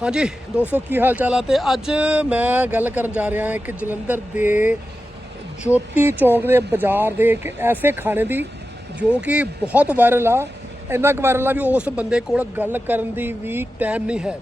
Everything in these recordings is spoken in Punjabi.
ਹਾਂਜੀ, ਦੋਸਤੋ, ਕੀ ਹਾਲ ਚਾਲ ਆ? ਤੇ ਅੱਜ ਮੈਂ ਗੱਲ ਕਰਨ ਜਾ ਰਿਹਾ ਇੱਕ ਜਲੰਧਰ ਦੇ ਜੋਤੀ ਚੌਂਕ ਦੇ ਬਾਜ਼ਾਰ ਦੇ ਇੱਕ ਐਸੇ ਖਾਣੇ ਦੀ ਜੋ ਕਿ ਬਹੁਤ ਵਾਇਰਲ ਆ। ਇੰਨਾ ਕੁ ਵਾਇਰਲ ਆ ਵੀ ਉਸ ਬੰਦੇ ਕੋਲ ਗੱਲ ਕਰਨ ਦੀ ਵੀ ਟਾਈਮ ਨਹੀਂ ਹੈ।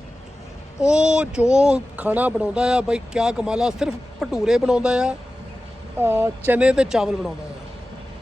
ਉਹ ਜੋ ਖਾਣਾ ਬਣਾਉਂਦਾ ਆ, ਬਾਈ ਕਿਆ ਕਮਾਲ ਆ, ਸਿਰਫ ਭਟੂਰੇ ਬਣਾਉਂਦਾ ਆ ਚਨੇ ਤੇ ਚਾਵਲ ਬਣਾਉਂਦਾ ਆ।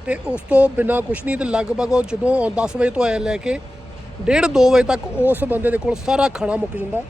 ਤੇ ਉਸ ਤੋਂ ਬਿਨਾ ਕੁਛ ਨਹੀਂ, ਤੇ ਲਗਭਗ ਉਹ ਜਦੋਂ 10 ਵਜੇ ਤੋਂ ਆਇਆ ਲੈ ਕੇ, ਡੇਢ 2 ਵਜੇ ਤੱਕ ਉਸ ਬੰਦੇ ਦੇ ਕੋਲ ਸਾਰਾ ਖਾਣਾ ਮੁੱਕ ਜਾਂਦਾ।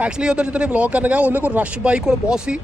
ਐਕਚੁਅਲੀ ਉਧਰ ਜਿੱਦਾਂ ਵਲੌਗ ਕਰਨ ਗਿਆ ਉਹਨੇ ਕੋਲ ਰਸ਼ ਬਾਈ ਕੋਲ ਬਹੁਤ ਸੀ।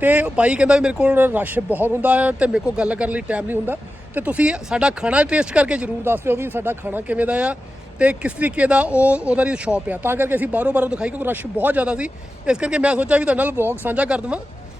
ਤੇ ਬਾਈ ਕਹਿੰਦਾ ਵੀ ਮੇਰੇ ਕੋਲ ਰਸ਼ ਬਹੁਤ ਹੁੰਦਾ ਹੈ ਤੇ ਮੇਰੇ ਕੋਲ ਗੱਲ ਕਰਨ ਲਈ ਟਾਈਮ ਨਹੀਂ ਹੁੰਦਾ। ਤੇ ਤੁਸੀਂ ਸਾਡਾ ਖਾਣਾ ਟੇਸਟ ਕਰਕੇ ਜਰੂਰ ਦੱਸ ਦਿਓ ਵੀ ਸਾਡਾ ਖਾਣਾ ਕਿਵੇਂ ਦਾ ਆ ਤੇ ਕਿਸ ਤਰੀਕੇ ਦਾ ਉਹ ਉਹਦਾ ਦੀ ਸ਼ਾਪ ਆ। ਤਾਂ ਕਰਕੇ ਅਸੀਂ ਬਾਹਰੋਂ ਬਾਹਰੋਂ ਦਿਖਾਈ ਕਿਉਂਕਿ ਰਸ਼ ਬਹੁਤ ਜ਼ਿਆਦਾ ਸੀ। ਇਸ ਕਰਕੇ ਮੈਂ ਸੋਚਿਆ ਵੀ ਤੁਹਾਡੇ ਨਾਲ ਵਲੌਗ ਸਾਂਝਾ ਕਰ ਦਵਾਂ,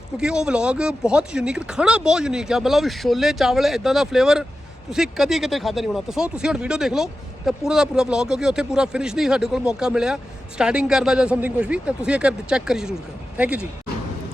ਕਿਉਂਕਿ ਉਹ ਵਲੌਗ ਬਹੁਤ ਯੂਨੀਕ ਖਾਣਾ ਬਹੁਤ ਯੂਨੀਕ ਆ। ਮਤਲਬ ਛੋਲੇ, ਚਾਵਲ ਇਦਾਂ ਦਾ ਫਲੇਵਰ ਤੁਸੀਂ ਕਦੀ ਕਿਤੇ ਖਾਦਾ ਨਹੀਂ ਹੋਣਾ। ਤਾਂ ਸੋ ਤੁਸੀਂ ਹੁਣ ਵੀਡੀਓ ਦੇਖ ਲਓ ਤੇ ਪੂਰਾ ਦਾ ਪੂਰਾ ਵਲੌਗ ਕਿਉਂਕਿ ਉੱਥੇ ਪੂਰਾ ਫਿਨਿਸ਼ ਨਹੀਂ ਸਾਡੇ ਕੋਲ ਮੌਕਾ ਮਿਲਿਆ। ਸਟਾਰਟਿੰਗ ਕਰਦਾ ਜਾਂ ਸਮਥਿੰਗ ਕੁਝ ਵੀ ਤਾਂ ਤੁਸੀਂ ਇੱਕ ਚੈੱਕ ਕਰੀ ਜ਼ਰੂਰ ਕਰੋ। ਥੈਂਕ ਯੂ ਜੀ।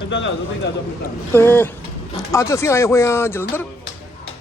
ਇਦਾਂ ਦੋ ਤੁਸੀਂ ਤੇ ਅੱਜ ਅਸੀਂ ਆਏ ਹੋਏ ਆ ਜਲੰਧਰ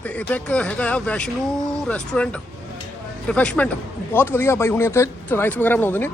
ਤੇ ਇੱਥੇ ਇੱਕ ਹੈਗਾ ਆ ਵੈਸ਼ਨੂ ਰੈਸਟੋਰੈਂਟ ਰਿਫਰੈਸ਼ਮੈਂਟ ਬਹੁਤ ਵਧੀਆ ਬਾਈ ਹੁਣੇ ਇੱਥੇ ਰਾਈਸ ਵਗੈਰਾ ਬਣਾਉਂਦੇ ਨੇ।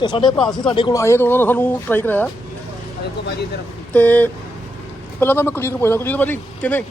ਤੇ ਸਾਡੇ ਭਰਾ ਸੀ ਸਾਡੇ ਕੋਲ ਆਏ ਤੇ ਉਹਨਾਂ ਨੇ ਸਾਨੂੰ ਟਰਾਈ ਕਰਾਇਆ। ਤੇ ਪਹਿਲਾਂ ਤਾਂ ਮੈਂ ਕੁਲਜੀਤ ਨੂੰ ਪੁੱਛਦਾ ਕੁਲਜੀਤ ਭਾਜੀ ਕਿਵੇਂ?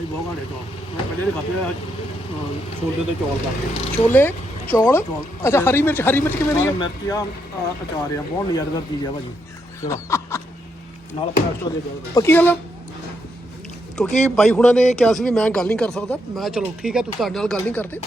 ਭਾਈ ਬਹੁਤ ਘਾੜੇ ਚੌਲ। ਮੈਂ ਪਹਿਲੇ ਦੇ ਖਾਤੇ ਆ ਛੋਲੇ ਤੇ ਚੌਲ ਕਰਕੇ। ਛੋਲੇ ਚੌਲ? ਚੌਲ। ਅੱਛਾ ਹਰੀ ਮਿਰਚ ਹਰੀ ਮਿਰਚ ਕਿਵੇਂ ਦੀ ਹੈ? ਮਿਰਚ ਆ ਆ, ਅਚਾਰ ਆ ਬਹੁਤ ਨਜ਼ਾਰੇਦਾਰ ਚੀਜ਼ ਆ ਭਾਜੀ। ਚਲੋ। ਨਾਲ ਪੈਸਟੋ ਦੇ ਦਿਓ। ਪੱਕੀ ਗੱਲ ਆ? ਕਿਉਂਕਿ ਬਾਈ ਹੁਣਾਂ ਨੇ ਕਿਹਾ ਸੀ ਵੀ ਮੈਂ ਗੱਲ ਨਹੀਂ ਕਰ ਸਕਦਾ। ਮੈਂ ਕਿਹਾ ਚਲੋ ਠੀਕ ਹੈ ਤੁਸੀਂ ਤੁਹਾਡੇ ਨਾਲ ਗੱਲ ਨਹੀਂ ਕਰਦੇ।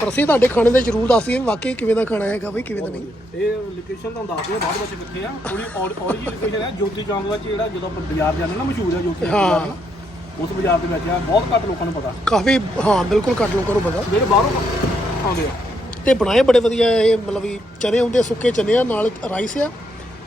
ਪਰ ਅਸੀਂ ਤੁਹਾਡੇ ਖਾਣੇ ਦੇ ਜ਼ਰੂਰ ਦੱਸ ਦਈਏ ਵੀ ਵਾਕਈ ਕਿਵੇਂ ਦਾ ਖਾਣਾ ਹੈਗਾ ਬਈ ਕਿਵੇਂ ਦਾ ਨਹੀਂ। ਇਹ ਲੋਕੇਸ਼ਨ ਤੁਹਾਨੂੰ ਦੱਸਦੇ ਆ ਬਾਅਦ ਵਿੱਚ ਕਿੱਥੇ ਆ। ਥੋੜੀ ਔਰਿਜਨਲ ਲੋਕੇਸ਼ਨ ਹੈ ਜੋਤੀ ਚੌਂਕ ਵਿੱਚ ਜਿਹੜਾ ਜਦੋਂ ਆਪਾਂ ਬਾਜ਼ਾਰ ਜਾਂਦੇ ਨਾ ਮਸ਼ਹੂਰ ਹੈ ਜੋਤੀ ਚੌਂਕ ਹਾਂ। ਬਾਜ਼ਾਰ। ਉਸ ਬਾਜ਼ਾਰ ਦੇ ਵਿੱਚ ਆ ਬਹੁਤ ਘੱਟ ਲੋਕਾਂ ਨੂੰ ਪਤਾ। ਕਾਫੀ ਹਾਂ ਬਿਲਕੁਲ ਘੱਟ ਲੋਕਾਂ ਨੂੰ ਪਤਾ। ਜਿਹੜੇ ਬਾਹਰੋਂ ਆਉਂਦੇ ਆ। ਤੇ ਬਣਾਏ ਬੜੇ ਵਧੀਆ ਇਹ ਮਤਲਬ ਵੀ ਚਨੇ ਹੁੰਦੇ ਸੁੱਕੇ ਚਨੇ ਆ ਨਾਲ ਰਾਈਸ ਆ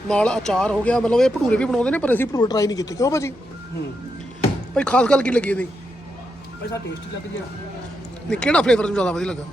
ਨਾਲ ਅਚਾਰ ਹੋ ਗਿਆ ਮਤਲਬ ਇਹ ਭਟੂਰੇ ਵੀ ਬਣਾਉਂਦੇ ਨੇ ਪਰ ਅਸੀਂ ਭਟੂਰੇ ਟਰਾਈ ਨਹੀਂ ਕੀਤੇ। ਕਿਉਂ ਭਾਜੀ? ਹੂੰ। ਭਾਈ ਖਾਸ ਗੱਲ ਕੀ ਲੱਗੀ ਇਹਦੀ? ਪੈਸਾ ਟੇਸਟੀ ਲੱਗ ਗਿਆ ਨਹੀਂ ਕਿਹੜਾ ਫਲੇਵਰ ਤੁਹਾਨੂੰ ਜ਼ਿਆਦਾ ਵਧੀਆ ਲੱਗਾ?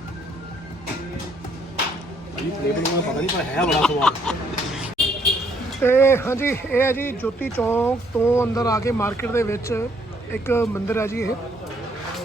ਭਾਜੀ ਫਲੇਵਰ ਨੂੰ ਪਤਾ ਨਹੀਂ ਪਰ ਹੈ ਬੜਾ ਸਵਾਦ। ਤੇ ਹਾਂਜੀ ਇਹ ਹੈ ਜੀ ਜੋਤੀ ਚੌਂਕ ਤੋਂ ਅੰਦਰ ਆ ਕੇ ਮਾਰਕੀਟ ਦੇ ਵਿੱਚ ਇੱਕ ਮੰਦਿਰ ਹੈ ਜੀ ਇਹ।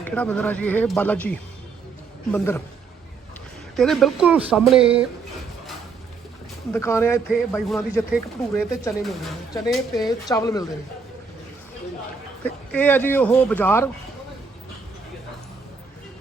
ਕਿਹੜਾ ਮੰਦਿਰ ਹੈ ਜੀ ਇਹ? ਬਾਲਾਜੀ ਮੰਦਿਰ। ਤੇ ਇਹਦੇ ਬਿਲਕੁਲ ਸਾਹਮਣੇ ਦੁਕਾਨ ਹੈ ਇੱਥੇ ਬਾਈ ਹੁਣਾਂ ਦੀ ਜਿੱਥੇ ਇੱਕ ਭਟੂਰੇ ਤੇ ਚਨੇ ਮਿਲਦੇ ਨੇ। ਚਨੇ ਤੇ ਚਾਵਲ ਮਿਲਦੇ ਨੇ। ਤੇ ਇਹ ਹੈ ਜੀ ਉਹ ਬਾਜ਼ਾਰ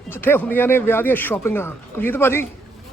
ਜਿੱਥੇ ਹੁੰਦੀਆਂ ਨੇ ਵਿਆਹ ਦੀਆਂ ਸ਼ਾਪਿੰਗਾਂ। ਕੁਲਜੀਤ ਭਾਜੀ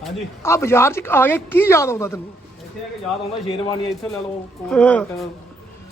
ਹਾਂਜੀ। ਆ ਬਾਜ਼ਾਰ 'ਚ ਆ ਕੇ ਕੀ ਯਾਦ ਆਉਂਦਾ ਤੈਨੂੰ? ਇੱਥੇ ਆ ਕੇ ਯਾਦ ਆਉਂਦਾ ਸ਼ੇਰਵਾਨੀ ਇੱਥੇ ਲੈ ਲਓ। ਕੋਟ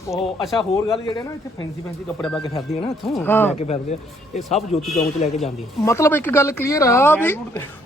ਉਹ ਅੱਛਾ ਹੋਰ ਗੱਲ ਜਿਹੜੇ ਨਾ ਇੱਥੇ ਫੈਂਸੀ ਫੈਂਸੀ ਕੱਪੜੇ ਪਾ ਕੇ ਫਿਰਦੇ ਆ ਨਾ ਇੱਥੋਂ ਹਾਂ। ਲੈ ਕੇ ਫਿਰਦੇ ਆ ਇਹ ਸਭ ਜੋਤੀ ਚੌਂਕ ਚ ਲੈ ਕੇ ਜਾਂਦੀ ਆ। ਮਤਲਬ ਇੱਕ ਗੱਲ ਕਲੀਅਰ ਆ ਵੀ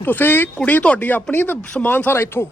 ਤੁਸੀਂ ਕੁੜੀ ਤੁਹਾਡੀ ਆਪਣੀ ਤੇ ਸਮਾਨ ਸਾਰਾ ਇੱਥੋਂ।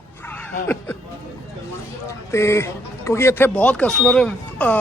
ਤੇ ਕਿਉਂਕਿ ਇੱਥੇ ਬਹੁਤ ਕਸਟਮਰ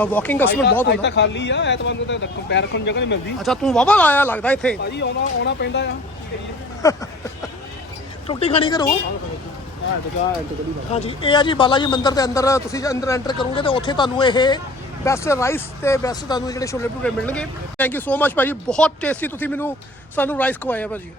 ਵਾਕਿੰਗ ਕਸਟਮਰ ਬਹੁਤ ਅੱਜ ਹੁੰਦਾ। ਤਾਂ ਖਾਲੀ ਆ ਐਤਵਾਰ ਨੂੰ ਤਾਂ ਪੈਰ ਰੱਖਣ ਨੂੰ ਜਗ੍ਹਾ ਨਹੀਂ ਮਿਲਦੀ। ਅੱਛਾ ਤੂੰ ਵਾਵਾ ਆਇਆ ਲੱਗਦਾ ਇੱਥੇ? ਭਾਜੀ ਆਉਣਾ ਆਉਣਾ ਪੈਂਦਾ ਆ। ਕੀ ਕਰੀਏ ਰੋਟੀ ਖਾਣੀ ਕਰੋ ਆਹ ਦੁਕਾਨ ਤੇ ਕਦੀ ਹਾਂਜੀ ਇਹ ਆ ਜੀ ਬਾਲਾ ਜੀ ਮੰਦਿਰ ਦੇ ਅੰਦਰ ਤੁਸੀਂ ਅੰਦਰ ਐਂਟਰ ਕਰੋਗੇ ਤੇ ਉੱਥੇ ਤੁਹਾਨੂੰ ਇਹ ਬੈਸਟ ਰਾਈਸ ਤੇ ਬੈਸਟ ਤੁਹਾਨੂੰ ਜਿਹੜੇ ਛੋਲੇ ਭਟੂਰੇ ਮਿਲਣਗੇ। ਥੈਂਕ ਯੂ ਸੋ ਮਚ ਭਾਜੀ ਬਹੁਤ ਟੇਸਟੀ ਤੁਸੀਂ ਮੈਨੂੰ ਸਾਨੂੰ ਰਾਈਸ ਖਵਾਇਆ ਭਾਜੀ।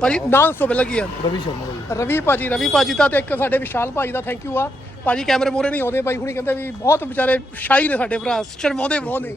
ਭਾਜੀ ਨਾਮ ਸੋ ਪਹਿਲਾਂ ਕੀ ਆ। ਰਵੀ ਸ਼ਰਮਾ ਭਾਜੀ ਰਵੀ ਭਾਜੀ ਰਵੀ ਭਾਜੀ ਦਾ ਤੇ ਇੱਕ ਸਾਡੇ ਵਿਸ਼ਾਲ ਭਾਜੀ ਦਾ ਥੈਂਕ ਯੂ ਆ। ਭਾਜੀ ਕੈਮਰੇ ਮੋਰੇ ਨਹੀਂ ਆਉਂਦੇ ਬਾਈ ਹੁਣੀ ਕਹਿੰਦੇ ਵੀ ਬਹੁਤ ਵਿਚਾਰੇ ਸ਼ਾਈ ਨੇ ਸਾਡੇ ਭਰਾ ਸ਼ਰਮਾਉਂਦੇ ਬਹੁਤ ਨੇ।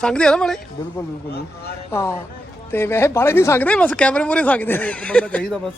ਸੰਗਦੇ ਆ ਨਾ ਵਾਲੇ? ਬਿਲਕੁਲ ਬਿਲਕੁਲ ਹਾਂ ਤੇ ਵੈਸੇ ਬਾਲੇ ਨਹੀਂ ਸੰਗਦੇ ਬਸ ਕੈਮਰੇ ਮੋਰੇ ਸੰਗਦੇ। ਇੱਕ ਬੰਦਾ ਚਾਹੀਦਾ ਬਸ।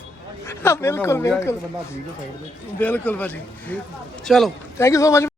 ਬਿਲਕੁਲ ਬਿਲਕੁਲ। ਬੰਦਾ ਠੀਕ ਹੈ ਸਾਈਡ ਤੇ। ਬਿਲਕੁਲ ਭਾਜੀ। ਚਲੋ ਥੈਂਕ ਯੂ ਸੋ ਮਚ